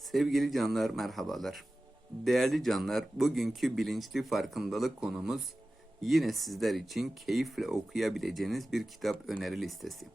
Sevgili canlar merhabalar. Değerli canlar, bugünkü bilinçli farkındalık konumuz yine sizler için keyifle okuyabileceğiniz bir kitap öneri listesi.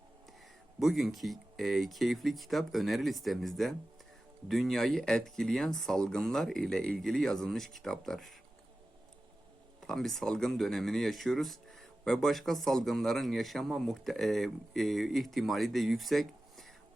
Bugünkü e, keyifli kitap öneri listemizde dünyayı etkileyen salgınlar ile ilgili yazılmış kitaplar. Tam bir salgın dönemini yaşıyoruz ve başka salgınların yaşama muhte- e, e, ihtimali de yüksek.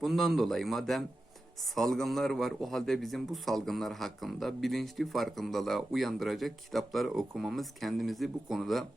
Bundan dolayı madem salgınlar var o halde bizim bu salgınlar hakkında bilinçli farkındalığa uyandıracak kitapları okumamız, kendimizi bu konuda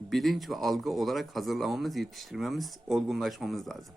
bilinç ve algı olarak hazırlamamız, yetiştirmemiz, olgunlaşmamız lazım.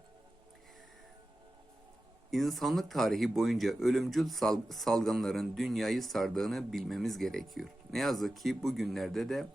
İnsanlık tarihi boyunca ölümcül sal- salgınların dünyayı sardığını bilmemiz gerekiyor. Ne yazık ki bugünlerde de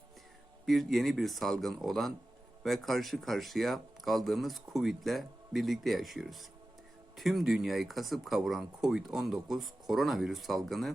bir yeni bir salgın olan ve karşı karşıya kaldığımız Covid ile birlikte yaşıyoruz. Tüm dünyayı kasıp kavuran Covid-19 koronavirüs salgını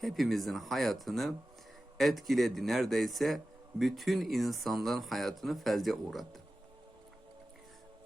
hepimizin hayatını etkiledi. Neredeyse bütün insanların hayatını felce uğrattı.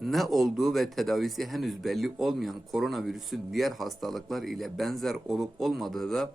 Ne olduğu ve tedavisi henüz belli olmayan koronavirüsün diğer hastalıklar ile benzer olup olmadığı da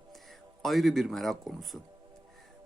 ayrı bir merak konusu.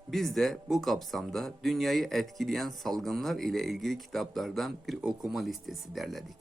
Biz de bu kapsamda dünyayı etkileyen salgınlar ile ilgili kitaplardan bir okuma listesi derledik.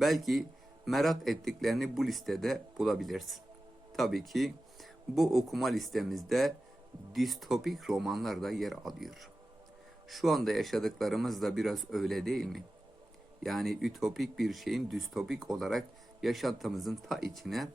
Belki merak ettiklerini bu listede bulabilirsin. Tabii ki bu okuma listemizde distopik romanlar da yer alıyor. Şu anda yaşadıklarımız da biraz öyle değil mi? Yani ütopik bir şeyin distopik olarak yaşantımızın ta içine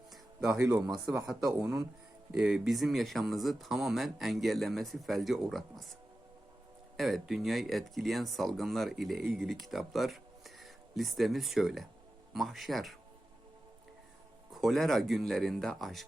dahil olması ve hatta onun e, bizim yaşamımızı tamamen engellemesi, felce uğratması. Evet, dünyayı etkileyen salgınlar ile ilgili kitaplar listemiz şöyle. Mahşer, kolera günlerinde aşk,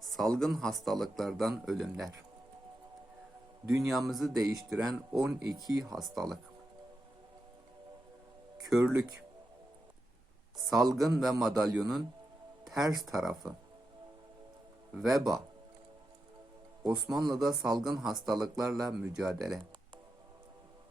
salgın hastalıklardan ölümler, dünyamızı değiştiren 12 hastalık, körlük, salgın ve madalyonun ters tarafı, veba, Osmanlı'da salgın hastalıklarla mücadele,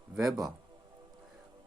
veba,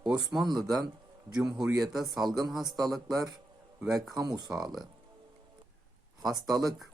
Osmanlı'dan Cumhuriyete salgın hastalıklar ve kamu sağlığı. Hastalık,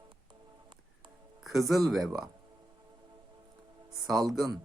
kızıl veba, salgın,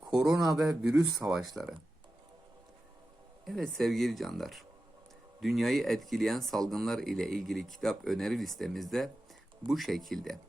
korona ve virüs savaşları. Evet sevgili canlar, dünyayı etkileyen salgınlar ile ilgili kitap öneri listemizde bu şekilde.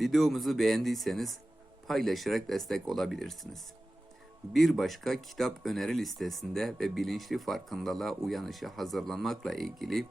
Videomuzu beğendiyseniz paylaşarak destek olabilirsiniz. Bir başka kitap öneri listesinde ve bilinçli farkındalığa uyanışa hazırlanmakla ilgili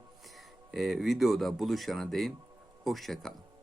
e, videoda buluşana değin. Hoşçakalın.